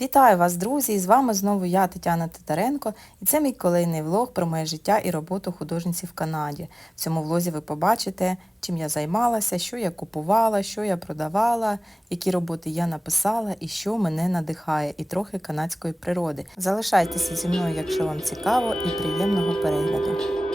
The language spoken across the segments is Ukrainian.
Вітаю вас, друзі! І з вами знову я, Тетяна Титаренко, і це мій kolejний влог про моє життя і роботу художниці в Канаді. В цьому влозі ви побачите, чим я займалася, що я купувала, що я продавала, які роботи я написала і що мене надихає, і трохи канадської природи. Залишайтеся зі мною, якщо вам цікаво, і приємного перегляду.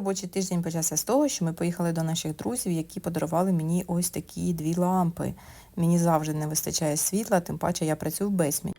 Робочий тиждень почався з того, що ми поїхали до наших друзів, які подарували мені ось такі дві лампи. Мені завжди не вистачає світла, тим паче я працюю в безмі.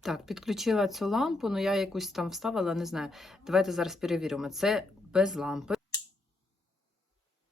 Так, підключила цю лампу, ну я якусь там вставила, не знаю. Давайте зараз перевіримо. Це без лампи.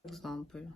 З лампою.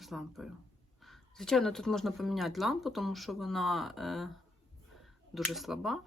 З лампою. Звичайно, тут можна поміняти лампу, тому що вона е, дуже слаба.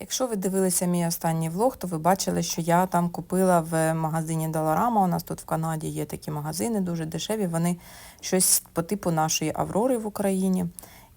Якщо ви дивилися мій останній влог, то ви бачили, що я там купила в магазині Доларама. У нас тут в Канаді є такі магазини, дуже дешеві. Вони щось по типу нашої Аврори в Україні.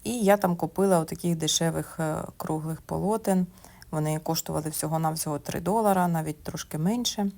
І я там купила таких дешевих е, круглих полотен. Вони коштували всього-навсього 3 долара, навіть трошки менше.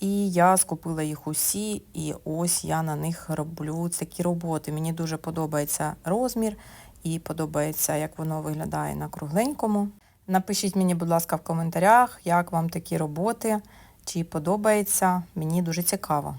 І я скупила їх усі, і ось я на них роблю такі роботи. Мені дуже подобається розмір і подобається, як воно виглядає на кругленькому. Напишіть мені, будь ласка, в коментарях, як вам такі роботи, чи подобається. Мені дуже цікаво.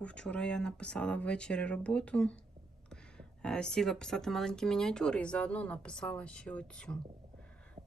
Вчора я написала ввечері роботу. Е, Сіла писати маленькі мініатюри і заодно написала ще оцю.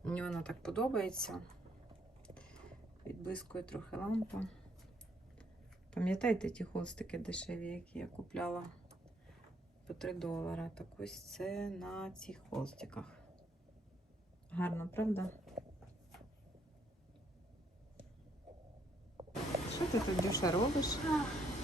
Мені вона так подобається. Відблискує трохи лампа. Пам'ятаєте ті холстики дешеві, які я купляла по 3 долара? Так ось це на цих холстиках. Гарно, правда? Що ти тут Дюша робиш?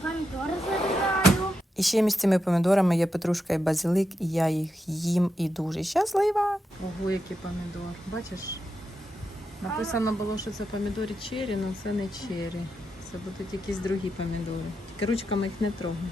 Помідори забираю. І ще між цими помідорами є петрушка і базилик, і я їх їм і дуже щаслива. Ого, який помідор. Бачиш? Написано було, що це помідори чері, але це не чері. Це будуть якісь другі помідори. Тільки ручками їх не трогай.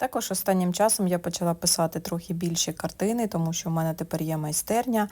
Також останнім часом я почала писати трохи більше картини, тому що в мене тепер є майстерня.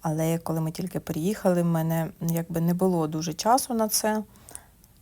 Але коли ми тільки приїхали, в мене якби не було дуже часу на це.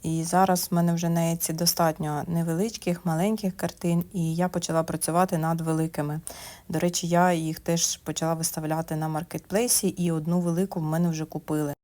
І зараз в мене вже на Еці достатньо невеличких, маленьких картин, і я почала працювати над великими. До речі, я їх теж почала виставляти на маркетплейсі, і одну велику в мене вже купили.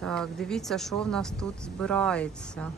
Так, дивіться, що в нас тут збирається.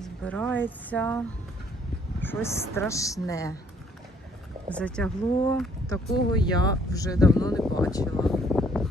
Збирається щось страшне. Затягло, такого я вже давно не бачила.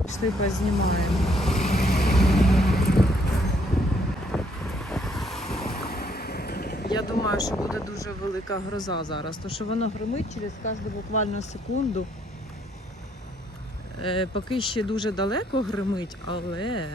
Пішли познімаємо. Я думаю, що буде дуже велика гроза зараз, тому що воно громить через кожну буквально секунду. Е, Поки ще дуже далеко гримить, але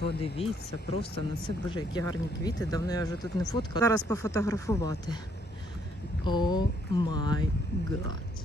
подивіться просто на це, боже, які гарні квіти. Давно я вже тут не фоткала. Зараз пофотографувати. О май гад.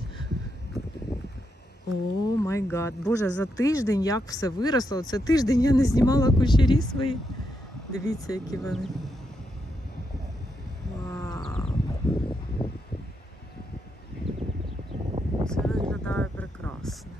О май гад. Боже, за тиждень як все виросло. Це тиждень я не знімала кучері свої. Дивіться, які вони. Вау. Це виглядає прекрасно.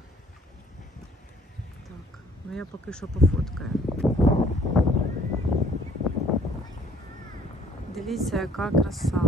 Так, ну я поки що пофоткаю. Дивіться, яка краса.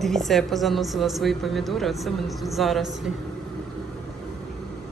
Дивіться, я позаносила свої помідори, оце в мене тут зарослі.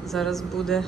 Зараз буде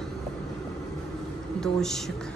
дощик.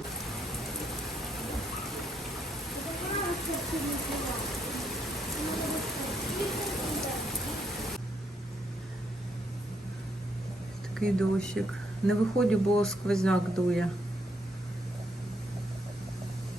Такий дощик. Не виходю, бо сквозняк дує.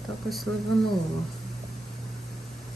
Так ось ливануло.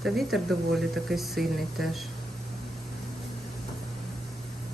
Та вітер доволі такий сильний теж.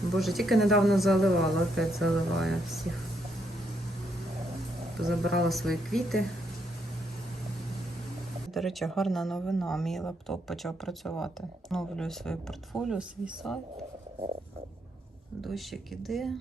Боже, тільки недавно заливала, опять заливає всіх. Позабирала свої квіти. До речі, гарна новина. Мій лаптоп почав працювати. Оновлюю своє портфоліо, свій сайт. Дощик іде.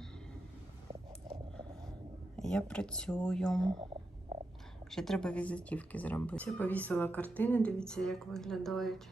Я працюю. Ще треба візитівки зробити. Я повісила картини, дивіться, як виглядають.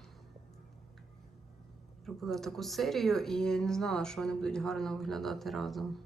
Робила таку серію і не знала, що вони будуть гарно виглядати разом.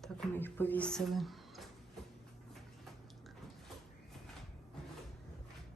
Так ми їх повісили.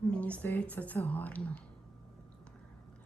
Мені здається, це гарно.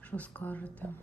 Що скажете?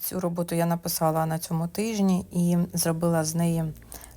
Цю роботу я написала на цьому тижні і зробила з неї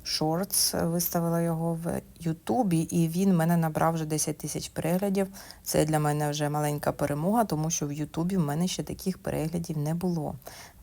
шортс, виставила його в Ютубі, і він мене набрав вже 10 тисяч переглядів. Це для мене вже маленька перемога, тому що в Ютубі в мене ще таких переглядів не було.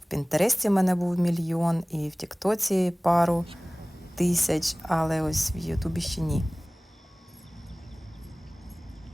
В Пінтересті в мене був мільйон, і в Тіктоці пару тисяч, але ось в Ютубі ще ні.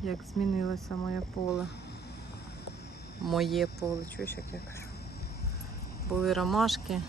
Як змінилося моє поле. Моє поле, чуєш, як? Були ромашки,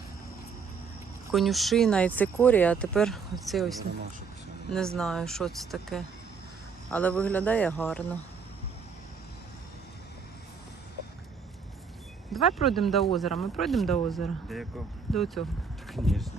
конюшина і цикорія, а тепер оце ось не знаю, що це таке. Але виглядає гарно. Давай пройдемо до озера. Ми пройдемо до озера. До якого? До цього. Звісно.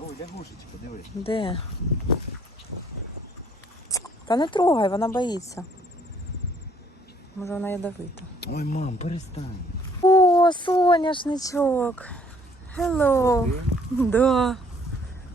Ой, лягушечка, диви. Де? Та не трогай, вона боїться. Може вона ядовита. Ой, мам, перестань. О, соняшничок. Hello. Да.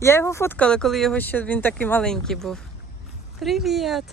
Я його фоткала, коли його ще він такий маленький був. Привіт.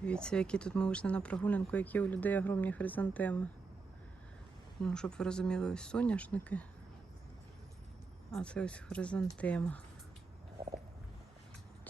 Дивіться, які тут ми вийшли на прогулянку, які у людей огромні хризантеми. Ну, щоб ви розуміли, ось соняшники. А це ось хризантема.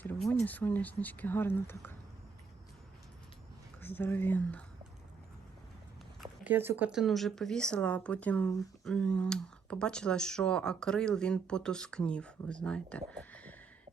Червоні соняшнички, гарно так. Здоровенно. Я цю картину вже повісила, а потім побачила, що акрил він потускнів, ви знаєте.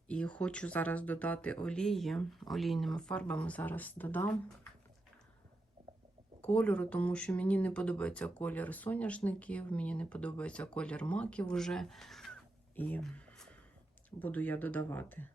І хочу зараз додати олії. Олійними фарбами зараз додам кольору, тому що мені не подобається колір соняшників, мені не подобається колір маків уже. І буду я додавати.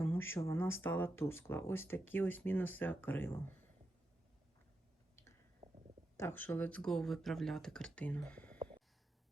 Тому що вона стала тускла. Ось такі ось мінуси акрилу. Так що let's go виправляти картину.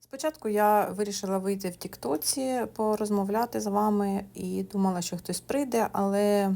Спочатку я вирішила вийти в Тіктоці, порозмовляти з вами і думала, що хтось прийде, але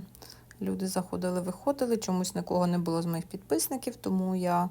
люди заходили, виходили, чомусь нікого не було з моїх підписників, тому я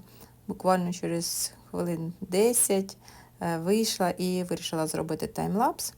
буквально через хвилин 10 е, вийшла і вирішила зробити таймлапс.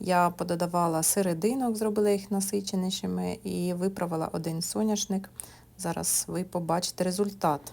Я пододавала серединок, зробила їх насиченішими і виправила один соняшник. Зараз ви побачите результат.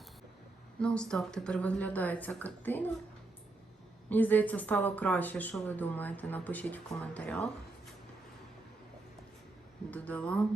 Ну, ось так тепер виглядає ця картина. Мені здається, стало краще. Що ви думаєте? Напишіть в коментарях. Додала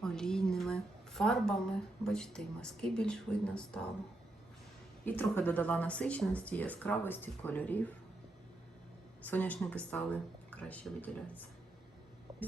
олійними фарбами. Бачите, маски більш видно стало. І трохи додала насиченості, яскравості, кольорів. Соняшники стали краще виділятися.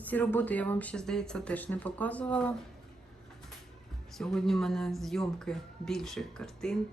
Ці роботи я вам ще, здається, теж не показувала. Сьогодні в мене зйомки більших картин,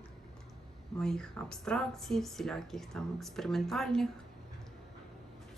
моїх абстракцій, всіляких там експериментальних.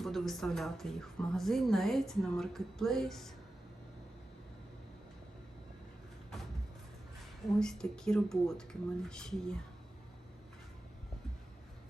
Буду виставляти їх в магазин, на Etsy, на Marketplace. Ось такі роботки в мене ще є.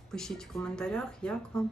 Пишіть в коментарях, як вам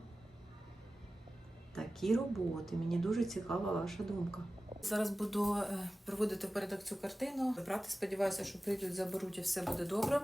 такі роботи. Мені дуже цікава ваша думка. Зараз буду е, проводити порядок цю картину. Брати, сподіваюся, що прийдуть, заберуть і все буде добре.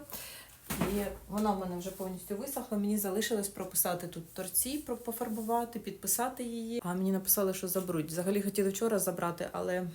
І вона в мене вже повністю висохла. Мені залишилось прописати тут торці, пофарбувати, підписати її. А мені написали, що заберуть. Взагалі хотіли вчора забрати, але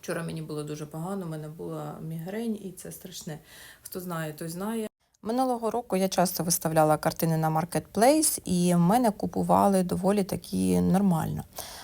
вчора мені було дуже погано. У мене була мігрень, і це страшне. Хто знає, той знає. Минулого року я часто виставляла картини на Marketplace, і мене купували доволі такі нормально.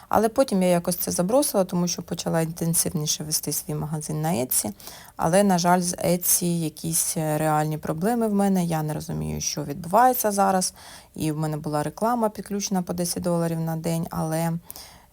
Але потім я якось це забросила, тому що почала інтенсивніше вести свій магазин на Etsy. Але, на жаль, з Etsy якісь реальні проблеми в мене. Я не розумію, що відбувається зараз. І в мене була реклама підключена по 10 доларів на день, але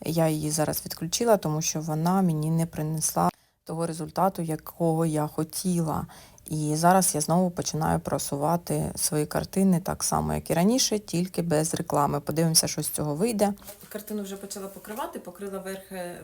я її зараз відключила, тому що вона мені не принесла того результату, якого я хотіла. І зараз я знову починаю просувати свої картини так само, як і раніше, тільки без реклами. Подивимося, що з цього вийде. Картину вже почала покривати, покрила верх, е,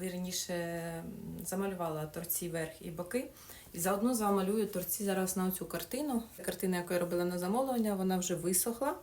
вірніше замалювала торці верх і боки. І заодно замалюю торці зараз на цю картину. Картина, яку я робила на замовлення, вона вже висохла.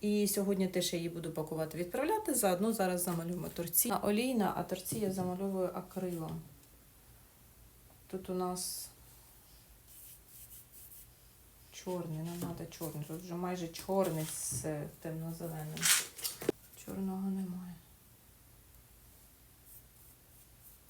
І сьогодні теж я її буду пакувати, відправляти. Заодно зараз замалюємо торці. Олійна, а торці я замальовую акрилом. Тут у нас чорний, нам треба чорний. Тут вже майже чорний з е, темно-зеленим. Чорного немає.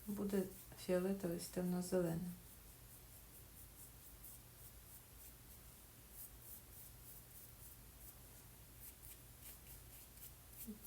Буде фіолетовий з темно-зеленим.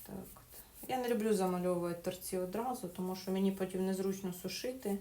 Так. от. Я не люблю замальовувати торці одразу, тому що мені потім незручно сушити.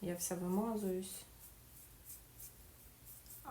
Я вся вимазуюсь.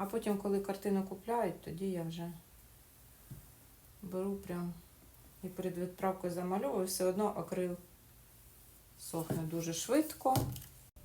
А потім, коли картину купляють, тоді я вже беру прям і перед відправкою замальовую, все одно акрил сохне дуже швидко.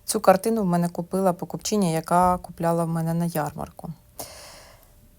Цю картину в мене купила покупчиня, яка купляла в мене на ярмарку.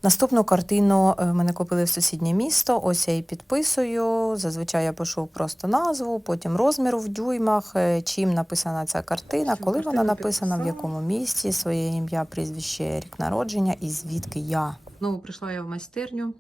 Наступну картину мене купили в сусіднє місто. Ось я її підписую. Зазвичай я пишу просто назву, потім розмір в дюймах, е, чим написана ця картина, коли вона написана, в якому місті, своє ім'я, прізвище, рік народження і звідки я. Знову прийшла я в майстерню.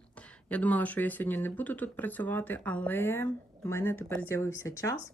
Я думала, що я сьогодні не буду тут працювати, але в мене тепер з'явився час.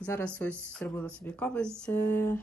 Зараз ось зробила собі кави з е.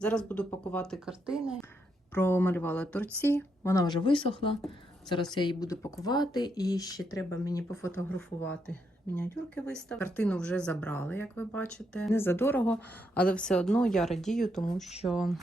Зараз буду пакувати картини. Промалювала торці, вона вже висохла. Зараз я її буду пакувати і ще треба мені пофотографувати. Мініатюрки вистав. Картину вже забрали, як ви бачите. Не задорого, але все одно я радію, тому що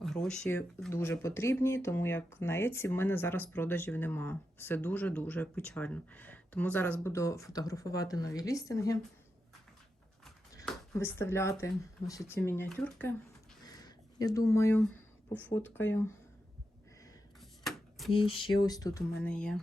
гроші дуже потрібні, тому як на Еці в мене зараз продажів немає. Все дуже-дуже печально. Тому зараз буду фотографувати нові лістинги, виставляти ось ці мініатюрки, я думаю, пофоткаю. І ще ось тут у мене є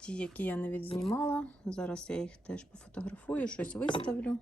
ті, які я не відзнімала. Зараз я їх теж пофотографую, щось виставлю.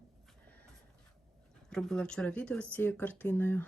Робила вчора відео з цією картиною.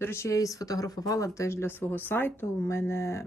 До речі, я її сфотографувала теж для свого сайту. У мене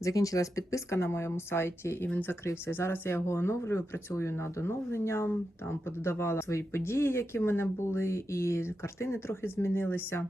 закінчилась підписка на моєму сайті, і він закрився. Зараз я його оновлюю, працюю над оновленням. Там пододавала свої події, які в мене були, і картини трохи змінилися.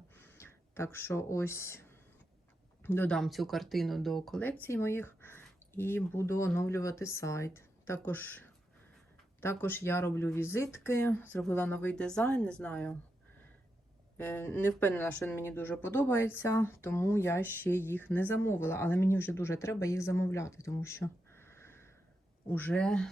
Так що ось додам цю картину до колекції моїх і буду оновлювати сайт. Також, також я роблю візитки, зробила новий дизайн, не знаю. Е, Не впевнена, що він мені дуже подобається, тому я ще їх не замовила. Але мені вже дуже треба їх замовляти, тому що уже,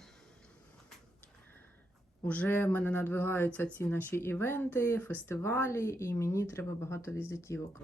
уже в мене надвигаються ці наші івенти, фестивалі, і мені треба багато візитівок.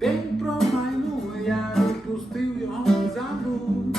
День промайнув, я відпустив його забув.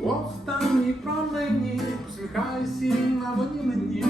Останній промені, посміхайся на воді мені.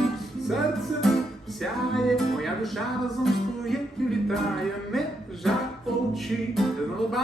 Серце сяє, моя душа разом з твоєю літає.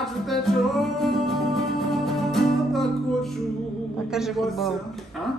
Те, чого так хочу. Покажи футболку. А?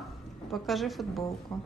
Покажи футболку.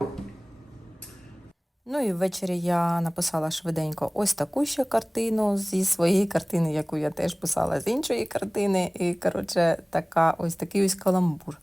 Ну і ввечері я написала швиденько ось таку ще картину зі своєї картини, яку я теж писала з іншої картини. І, коротше, така, ось такий ось каламбур.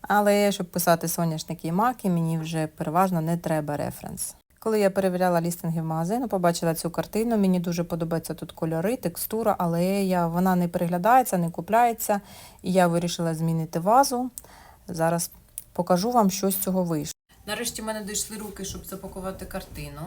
Але щоб писати соняшники і маки, мені вже переважно не треба референс. Коли я перевіряла лістинги в магазину, побачила цю картину. Мені дуже подобаються тут кольори, текстура, але я, вона не переглядається, не купляється. І я вирішила змінити вазу. Зараз покажу вам, що з цього вийшло. Нарешті в мене дійшли руки, щоб запакувати картину.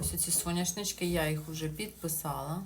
Ось ці соняшнички, я їх вже підписала.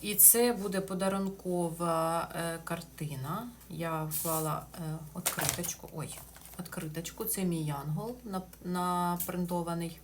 І це буде подарункова е, картина. Я вклала е, відкриточку. Ой, відкриточку. Це мій янгол напринтований.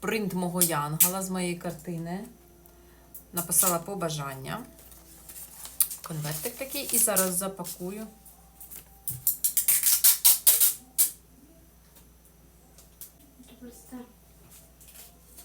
Принт мого янгола з моєї картини. Написала побажання. Конвертик такий. І зараз запакую.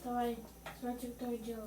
Давай, смотри, кто я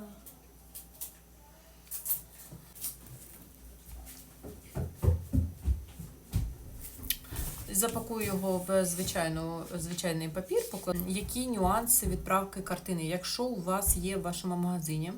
Запакую його в звичайну, звичайний папір. покладу. Які нюанси відправки картини? Якщо у вас є в вашому магазині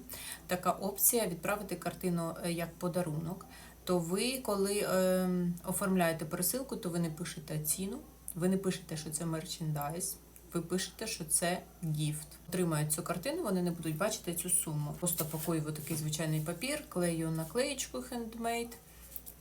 така опція відправити картину е, як подарунок, то ви, коли е, оформляєте пересилку, то ви не пишете ціну, ви не пишете, що це мерчендайз. ви пишете, що це гіфт. Отримають цю картину, вони не будуть бачити цю суму. Просто пакую в такий звичайний папір, клею наклеєчку handmade.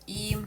І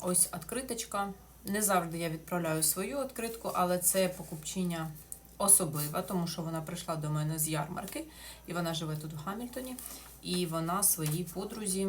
ось відкриточка. Не завжди я відправляю свою відкритку, але це покупчиня особлива, тому що вона прийшла до мене з ярмарки, і вона живе тут в Гамільтоні. І вона своїй подрузі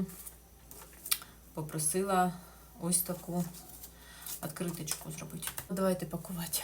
попросила ось таку відкриточку зробити. Давайте пакувати.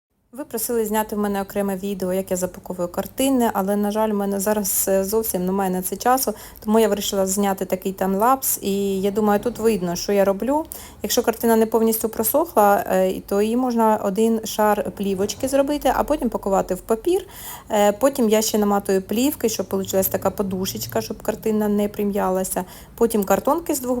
Ви просили зняти в мене окреме відео, як я запаковую картини, але, на жаль, в мене зараз е, зовсім немає на це часу, тому я вирішила зняти такий таймлапс. І я думаю, тут видно, що я роблю. Якщо картина не повністю просохла, е, то її можна один шар плівочки зробити, а потім пакувати в папір. Е, Потім я ще наматую плівки, щоб вийшла така подушечка, щоб картина не прим'ялася. Потім картонки з двох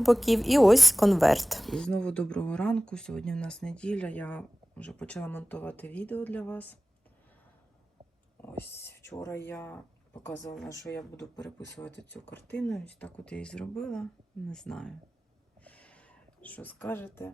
боків і ось конверт. І знову доброго ранку. Сьогодні в нас неділя. Я вже почала монтувати відео для вас. Ось вчора я показувала, що я буду переписувати цю картину. Ось так от я і зробила. Не знаю. Що скажете?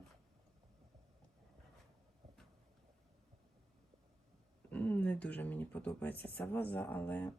Не дуже мені подобається ця ваза, але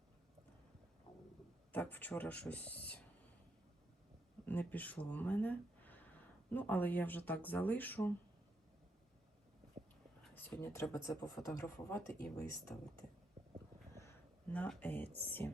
так вчора щось не пішло в мене. Ну, але я вже так залишу. Сьогодні треба це пофотографувати і виставити на Etsy.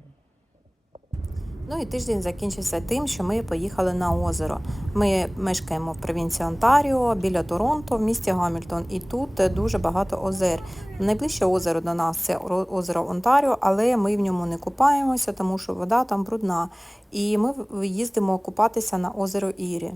Ну і тиждень закінчився тим, що ми поїхали на озеро. Ми мешкаємо в провінції Онтаріо біля Торонто в місті Гамільтон, і тут дуже багато озер. Найближче озеро до нас це озеро Онтаріо, але ми в ньому не купаємося, тому що вода там брудна. І ми їздимо купатися на озеро Ірі.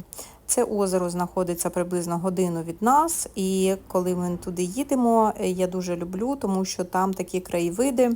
Це озеро знаходиться приблизно годину від нас, і коли ми туди їдемо, е, я дуже люблю, тому що там такі краєвиди,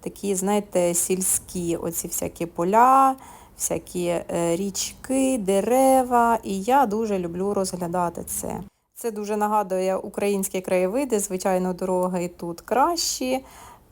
такі, знаєте, сільські, оці всякі поля, всякі е, річки, дерева. І я дуже люблю розглядати це. Це дуже нагадує українські краєвиди, звичайно, дороги тут кращі,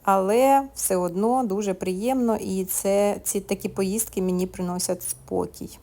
але все одно дуже приємно, і це, ці такі поїздки мені приносять спокій.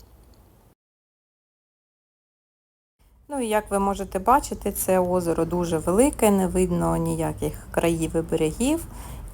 Ну і як ви можете бачити, це озеро дуже велике, не видно ніяких країв і берегів,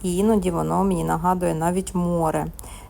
і іноді воно мені нагадує навіть море.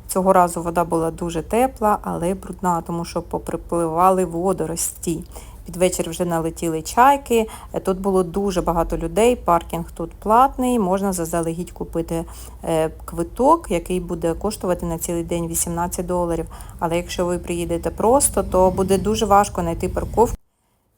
Цього разу вода була дуже тепла, але брудна, тому що поприпливали водорості. Під вечір вже налетіли чайки. Е, Тут було дуже багато людей. Паркінг тут платний. Можна заздалегідь купити е, квиток, який буде коштувати на цілий день 18 доларів. Але якщо ви приїдете просто, то буде дуже важко знайти парковку.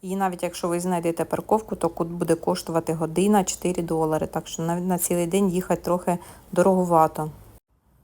І навіть якщо ви знайдете парковку, то кут буде коштувати година 4 долари. Так що навіть на цілий день їхати трохи дороговато.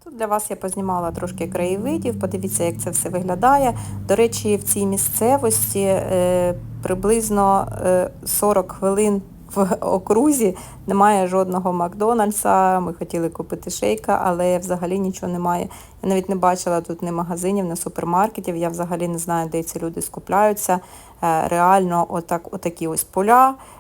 Тут для вас я познімала трошки краєвидів, подивіться, як це все виглядає. До речі, в цій місцевості е, приблизно е, 40 хвилин в окрузі немає жодного Макдональдса. Ми хотіли купити шейка, але взагалі нічого немає. Я навіть не бачила тут ні магазинів, ні супермаркетів. Я взагалі не знаю, де ці люди скупляються. Е, Реально, отак, отакі ось поля,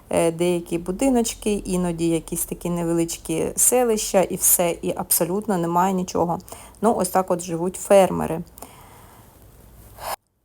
е, деякі будиночки, іноді якісь такі невеличкі селища, і все, і абсолютно немає нічого. Ну, ось так от живуть фермери.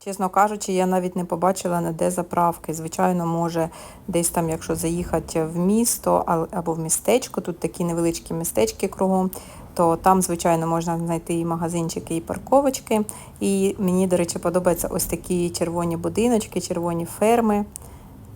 Чесно кажучи, я навіть не побачила ніде заправки. Звичайно, може, десь там, якщо заїхати в місто або в містечко, тут такі невеличкі містечки кругом, то там, звичайно, можна знайти і магазинчики, і парковочки. І мені, до речі, подобаються ось такі червоні будиночки, червоні ферми.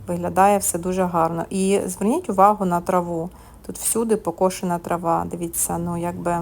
Виглядає все дуже гарно. І зверніть увагу на траву. Тут всюди покошена трава. Дивіться, ну якби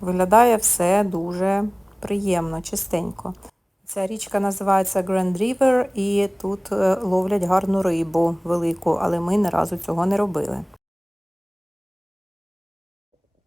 виглядає все дуже приємно, чистенько. Ця річка називається Grand River, і тут е, ловлять гарну рибу велику, але ми ні разу цього не робили.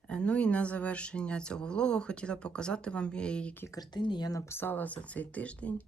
Ну і на завершення цього влогу хотіла показати вам, е, які картини я написала за цей тиждень.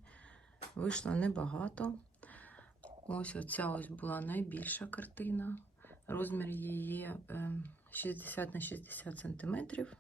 Вийшло небагато. Ось оця ось була найбільша картина. Розмір її е, 60 на 60 сантиметрів.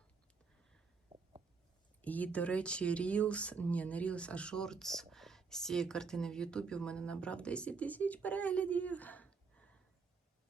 І, до речі, Reels, ні, не Reels, а Shorts з цієї картини в Ютубі в мене набрав 10 тисяч переглядів.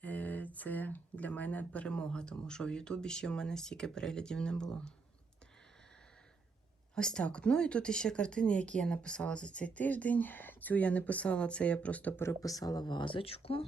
Е, Це для мене перемога, тому що в Ютубі ще в мене стільки переглядів не було. Ось так. Ну і тут іще картини, які я написала за цей тиждень. Цю я не писала, це я просто переписала вазочку.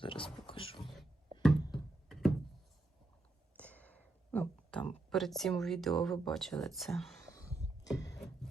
Зараз покажу. Перед цим відео ви бачили це.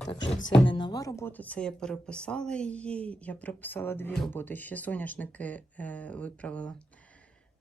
Так що це не нова робота, це я переписала її. Я переписала дві роботи. Ще соняшники е, виправила.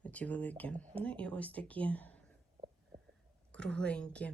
Оті великі. Ну і ось такі кругленькі.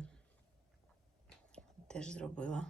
Теж зробила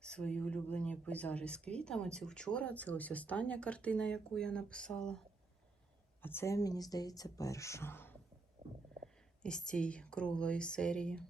свої улюблені пейзажі з квітами. Це вчора, це ось остання картина, яку я написала. А це, мені здається, перша із цієї круглої серії.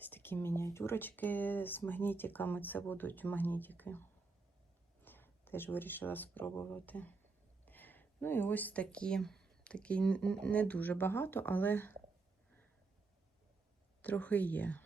Ось такі мініатюрочки з магнітиками. Це будуть магнітики. Теж вирішила спробувати. Ну і ось такі, такі не дуже багато, але трохи є.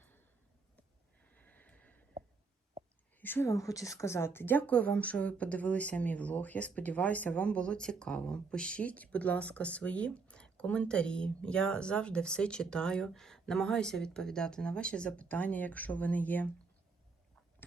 І що я вам хочу сказати? Дякую вам, що ви подивилися мій влог. Я сподіваюся, вам було цікаво. Пишіть, будь ласка, свої коментарі. Я завжди все читаю, намагаюся відповідати на ваші запитання, якщо вони є.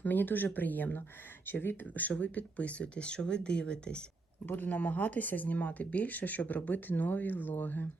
Мені дуже приємно, що ви, що ви підписуєтесь, що ви дивитесь. Буду намагатися знімати більше, щоб робити нові влоги.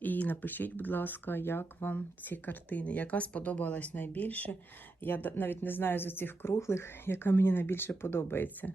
І напишіть, будь ласка, як вам ці картини, яка сподобалась найбільше. Я навіть не знаю з цих круглих, яка мені найбільше подобається.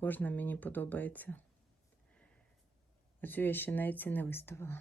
Кожна мені подобається. Оцю я ще навіть не виставила.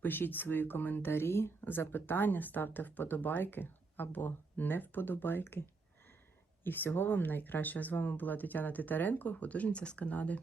Пишіть свої коментарі, запитання, ставте вподобайки або не вподобайки. І всього вам найкращого. З вами була Тетяна Титаренко, художниця з Канади.